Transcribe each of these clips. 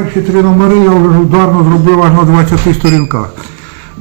перші три номери я вже ударно зробив аж на 20 сторінках.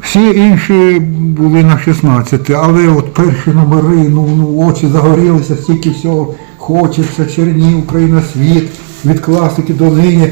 Всі інші були на 16, але от перші номери, ну, ну очі загорілися, стільки всього хочеться, Чернів, Україна, світ, від класики до нині.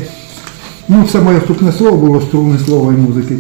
Ну, це моє вступне слово було струни слова і музики.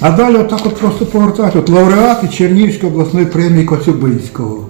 А далі отак от просто повертати. От лауреати Чернігівської обласної премії Коцюбинського.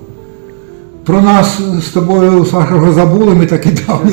Про нас з тобою, Саша, забули, ми так і давні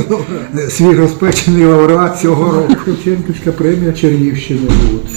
свій розпечений лауреат цього року. Шевченківська премія Чернігівщини. От.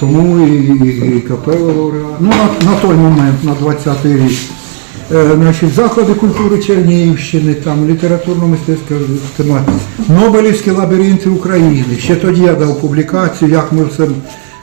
Тому і, і, і капела лауреат. Ну, на, на той момент, на 20-й рік. Е, значить, заклади культури Чернігівщини, там літературно-мистецька тематика, Нобелівські лабіринти України. Ще тоді я дав публікацію, як ми все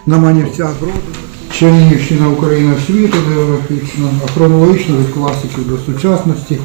на манівцях бродимо. Чернігівщина, Україна світу, географічно, а хронологічно від класиків до сучасності.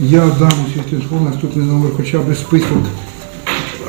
Я дам світинську наступний номер хоча б список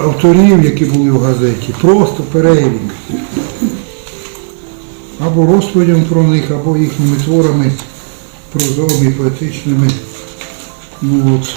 авторів, які були в газеті. Просто перелік. Або розповідям про них, або їхніми творами прозовими, поетичними. Ну, от.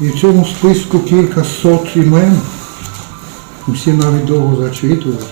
І в цьому списку кілька сот імен. Всі навіть довго зачитували.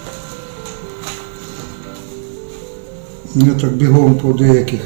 Я так бігом по деяких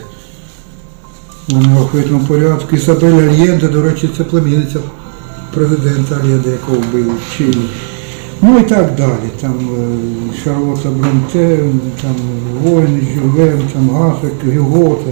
у неохитному порядку. Ісабеля Альєнде, до речі, це племінниця президента Альєнде, якого вбили в Чилі. Ну і так далі. Там е, Шарлотта Бронте, там воїни, Жюлен, там Гафек, Гюготе,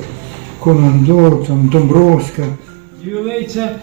Конан Дор, там Домбровська. Ювілей це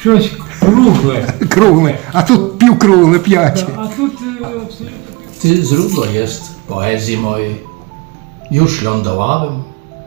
щось кругле. Кругле, а тут півкругле, п'ять. А тут е, абсолютно Ty źródło jest poezji mojej. Już lądowałem,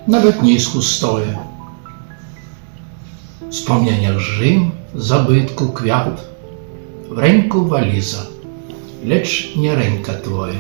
na lotnisku stoję. W wspomnieniach Rzym, zabytku kwiat, w ręku waliza, lecz nie ręka twoja,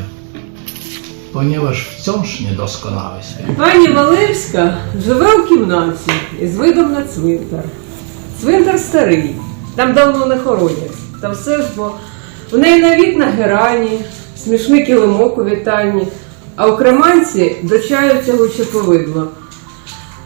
ponieważ wciąż niedoskonały świat. Пані Валевська живе у кімнаті із видом на цвинтар. Цвинтар старий, там давно не хоронять. Та все ж бо в неї на вікна герані, смішний килимок у вітальні, а у креманці до чаю тягуче повидло.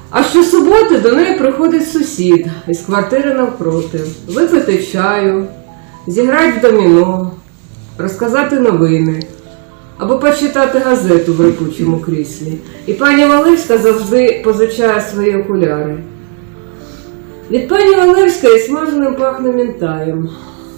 А щосуботи до неї приходить сусід із квартири навпроти, випити чаю, зіграти в доміно, розказати новини або почитати газету в рипучому кріслі. І пані Валевська завжди позичає свої окуляри. Від пані Валевської смаженим пахне мінтаєм.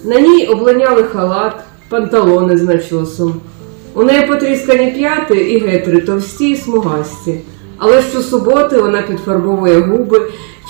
На ній облиняли халат, панталони з начосом. У неї потріскані п'яти і гетри товсті і смугасті. Але щосуботи вона підфарбовує губи,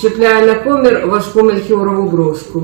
чіпляє на комір важку мельхіорову броску.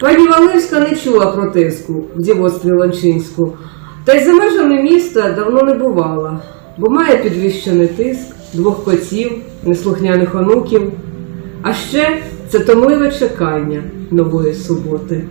Пані Валевська не чула про тиску в дівоцтві Ланчинську, та й за межами міста давно не бувала, бо має підвищений тиск, двох котів, неслухняних онуків. А ще це томливе чекання нової суботи.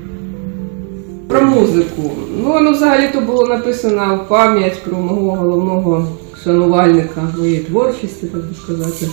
Про музику. Ну, воно взагалі-то було написано в пам'ять про мого головного шанувальника моєї творчості, так би сказати,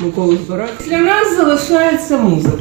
Миколу Збирак. Для нас залишається музика.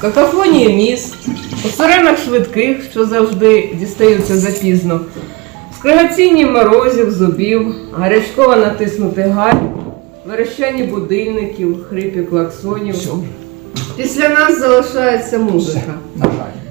Какофонії міст, у сиренах швидких, що завжди дістаються запізно, скригацінні морозів, зубів, гарячково натиснутих галь, верещані будильників, хрипі клаксонів. Після нас залишається музика. Присолодко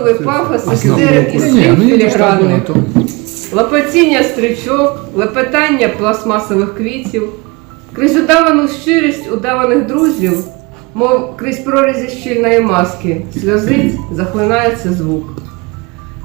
задушливий пафос, істерик і слів філігранних, лопотіння стрічок, лепетання пластмасових квітів, крізь удавану щирість удаваних друзів, мов крізь прорізі щільної маски, сльозить, захлинається звук.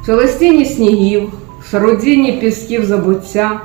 Шелестінні снігів, шарудінні пісків забуття,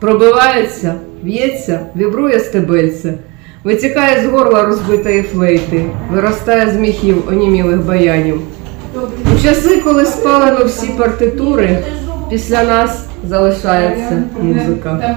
пробивається, в'ється, вібрує стебельце, витікає з горла розбитої флейти, виростає з міхів онімілих баянів. У часи, коли спалено всі партитури, після нас залишається музика.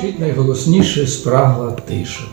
Звучить найголосніше спрагла тиша.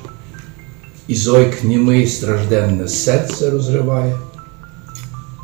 І зойк німий стражденне серце розриває,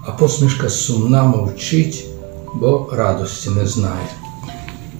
а посмішка сумна мовчить, бо радості не знає.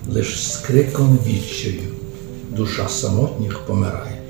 Лиш з криком відчаю душа самотніх помирає.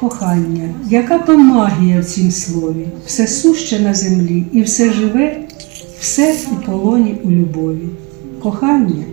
Кохання, яка то магія в цім слові, все суще на землі і все живе, все у полоні у любові. Кохання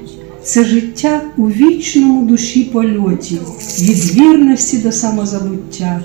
це життя у вічному душі польоті, від вірності до самозабуття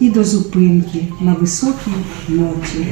і до зупинки на високій ноті.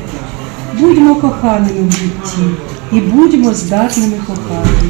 Будьмо коханими в житті і будьмо здатними кохати.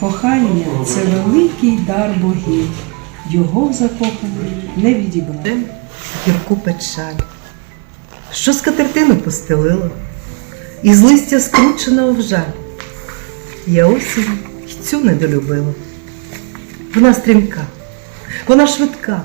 Кохання це великий дар богів. Його в закоханих не відібрати. гірку печаль, що скатертину постелила, із листя скрученого в жаль. Я осінь й цю недолюбила. Вона стрімка, вона швидка,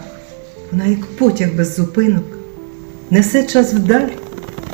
вона як потяг без зупинок, несе час вдаль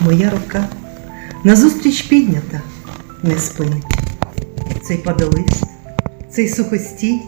моя рука, назустріч піднята, не спинить. Цей падалист, цей сухостій,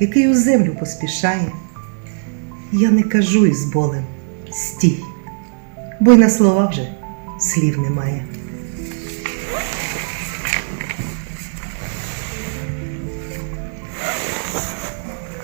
який у землю поспішає. Я не кажу із болем стій, бо й на слова вже слів немає.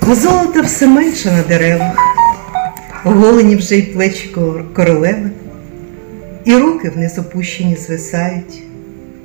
А золота все менше на деревах, оголені вже й плечі кор- королеви, і руки вниз опущені звисають,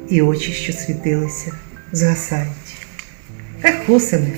і очі, що світилися, згасають. Ех, осени,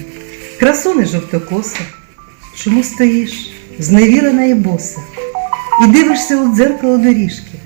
красуне жовтокоса, чому стоїш, зневірена і боса, і дивишся у дзеркало доріжки?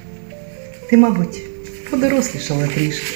Ти, мабуть, подорослішала трішки.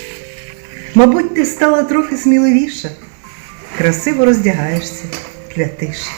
Мабуть, ти стала трохи сміливіша, красиво роздягаєшся для тиші.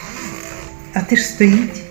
А ти ж стоїть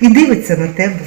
і дивиться на тебе,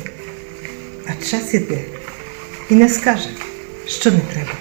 а час іде і не скаже, що не треба.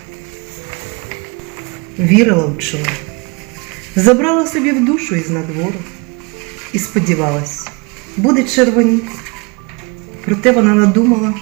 Вірила вчора, забрала собі в душу із надвору і сподівалась, буде червоніти. Проте вона надумала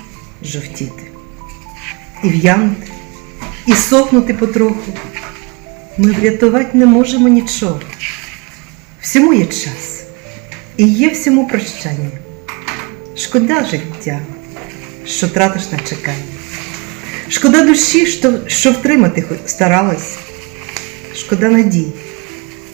жовтіти, і в'янути, і сохнути потроху. Ми врятувати не можемо нічого. Всьому є час, і є всьому прощання. Шкода життя, що тратиш на чекання. Шкода душі, що, що втримати старалась. Шкода надій,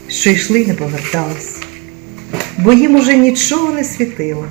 що йшли й не повертались бо їм уже нічого не світило.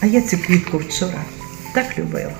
А я цю квітку вчора так любила.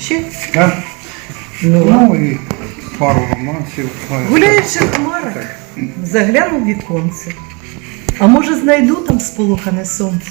Ще? Да? Ну. Ну і пару романсів. Гуляючи в хмарах, заглянув в віконце. А може, знайду там сполохане сонце.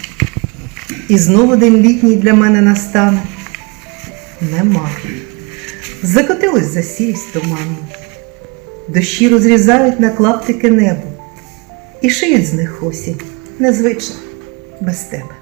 І знову день літній для мене настане. Нема. Закотилось за сірість туманну. Дощі розрізають на клаптики небо. І шиють з них осінь, незвично, без тебе.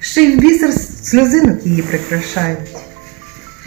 Ще й в бісер сльозинок її прикрашають.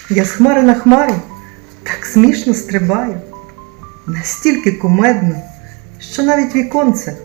Я з хмари на хмару так смішно стрибаю, настільки кумедно, що навіть віконце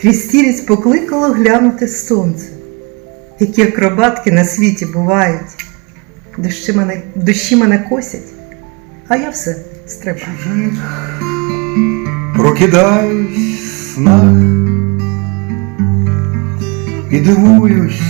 крізь сірість покликало глянути сонце, які акробатки на світі бувають. Дощі мене, дощі мене косять, а я все стрибаю. Прокидаюсь в снах і дивуюсь,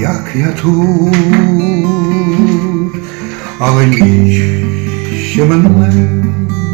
як я тут, але ніч ще мене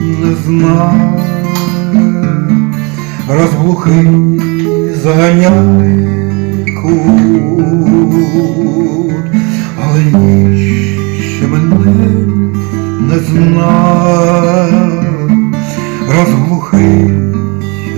не знає, розглухий заганяє кут, але ніч не розглухий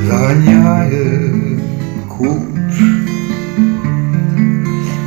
заганяє кут.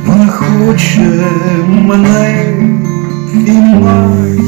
Вона хоче мене піймать,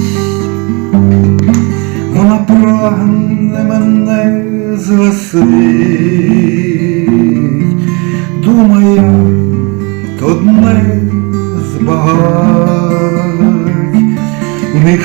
вона прагне мене звесить,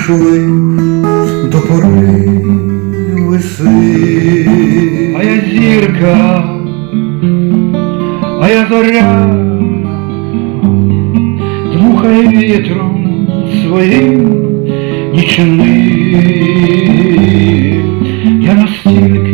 йшли до пори виси, А я зірка, а я зоря, дмухає вітром своїм нічним. Я настільки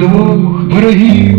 двох берегів,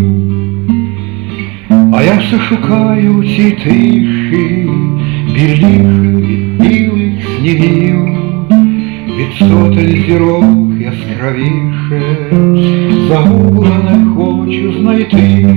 а я все шукаю у цій тиші, біліх від білих снігів, від сотень зірок яскравіше, загублене хочу знайти,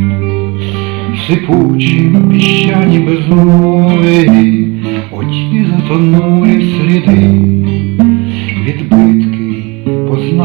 сипучі піщані безмові, оті затонулі сліди,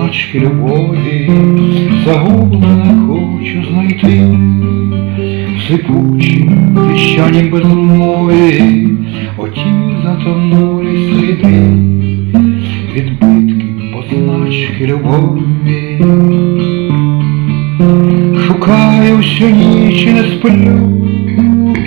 позначки любові, загублене хочу знайти, сипучі піщані безмові, оті затонулі сліди, відбитки, позначки любові. Шукаю всю ніч і не сплю,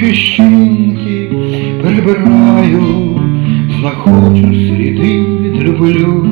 піщинки перебираю, знаходжу сліди, відлюблю,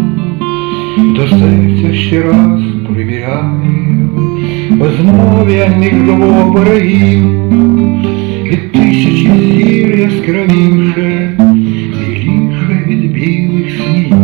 до серця ще раз приміряю, безмов'я міг двох берегів, від тисячі зір яскравіше, біліше від білих снів.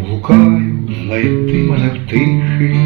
Блукаю, знайти мене в тиші,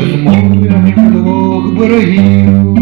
безмов'я між двох берегів,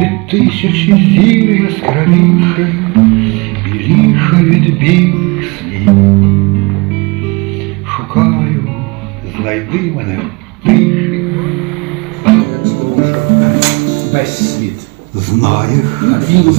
від тисячі зір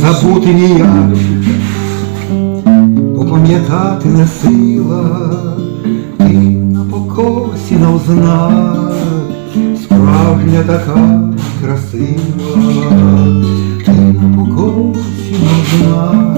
забути ніяк, попам'ятати не сила, ти на покосі навзнак, справжня така красива, ти на покосі навзнак,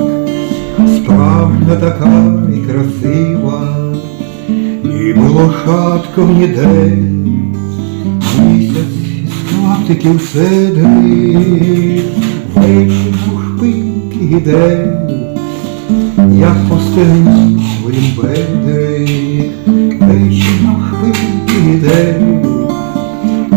справжня така і красива, і було шатко ніде, місяць з клаптиків седри, вечір шпинки іде, як по стегні своїм бедри, вечір шпинки іде,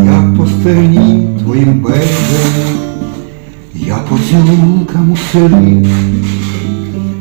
як по стегні твоїм бедри, я поцілункам селі,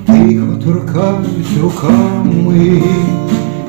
тихо торкаюсь руками,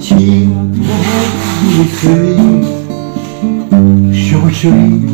тіла твого світ що вечорів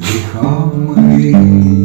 гріхами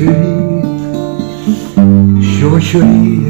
світ, що вечоріє